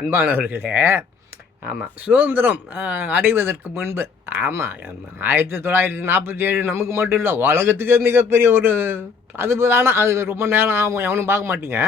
அன்பானவர்களே ஆமாம் சுதந்திரம் அடைவதற்கு முன்பு ஆமாம் ஆயிரத்தி தொள்ளாயிரத்தி நாற்பத்தி ஏழு நமக்கு மட்டும் இல்லை உலகத்துக்கே மிகப்பெரிய ஒரு அது வேணாம் அது ரொம்ப நேரம் ஆகும் எவனும் பார்க்க மாட்டீங்க.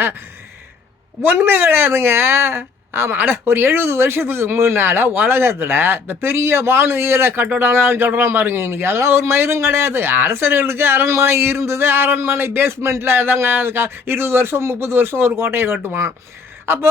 ஒன்றுமே கிடையாதுங்க. ஆமாம் அட ஒரு எழுபது வருஷத்துக்கு முன்னால் உலகத்தில் இந்த பெரிய வானுயர கட்டடம்லாம் சொல்கிறான் பாருங்க இன்றைக்கி அதெல்லாம் ஒரு மயிரும் கிடையாது. அரசர்களுக்கு அரண்மனை இருந்தது அரண்மனை பேஸ்மெண்ட்டில் தாங்க அதுக்கு இருபது வருஷம் முப்பது வருஷம் ஒரு கோட்டையை கட்டுவான். அப்போ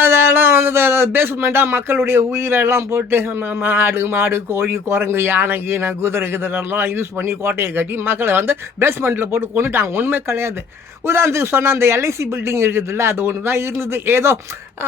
அதெல்லாம் வந்து பேஸ்மெண்ட்டாக மக்களுடைய உயிரெல்லாம் போட்டு மாடு மாடு கோழி குரங்கு யானை கீனை குதிரை குதிரெல்லாம் யூஸ் பண்ணி கோட்டையை கட்டி மக்களை வந்து பேஸ்மெண்ட்டில் போட்டு கொண்டுட்டாங்க ஒன்றுமே கிடையாது. உதாரணத்துக்கு சொன்ன அந்த எல்ஐசி பில்டிங் இருக்குதுல்ல அது ஒன்று தான் இருந்தது. ஏதோ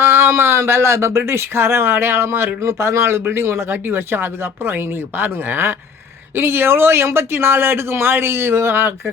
ஆமாம் வெள்ள இப்போ பிரிட்டிஷ்காரன் அடையாளமாக இருக்குன்னு பதினாலு பில்டிங் ஒன்று கட்டி வச்சோம் அதுக்கப்புறம் இன்றைக்கி பாருங்கள் இன்றைக்கி எவ்வளோ எண்பத்தி நாலு அடுக்கு மாடி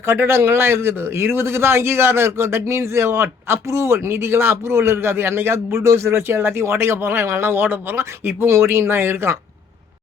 கட்டடங்கள்லாம் இருக்குது. இருபதுக்கு தான் அங்கீகாரம் இருக்கும். தட் மீன்ஸ் வாட் அப்ரூவல் நிதிக்கெல்லாம் அப்ரூவல் இருக்காது. என்னைக்காவது புல்டோசர் வச்சு எல்லாத்தையும் உடைக்க போகிறான் இவங்கெல்லாம் ஓட போகிறான் இப்போவும் ஓடின்னு தான் இருக்கான்.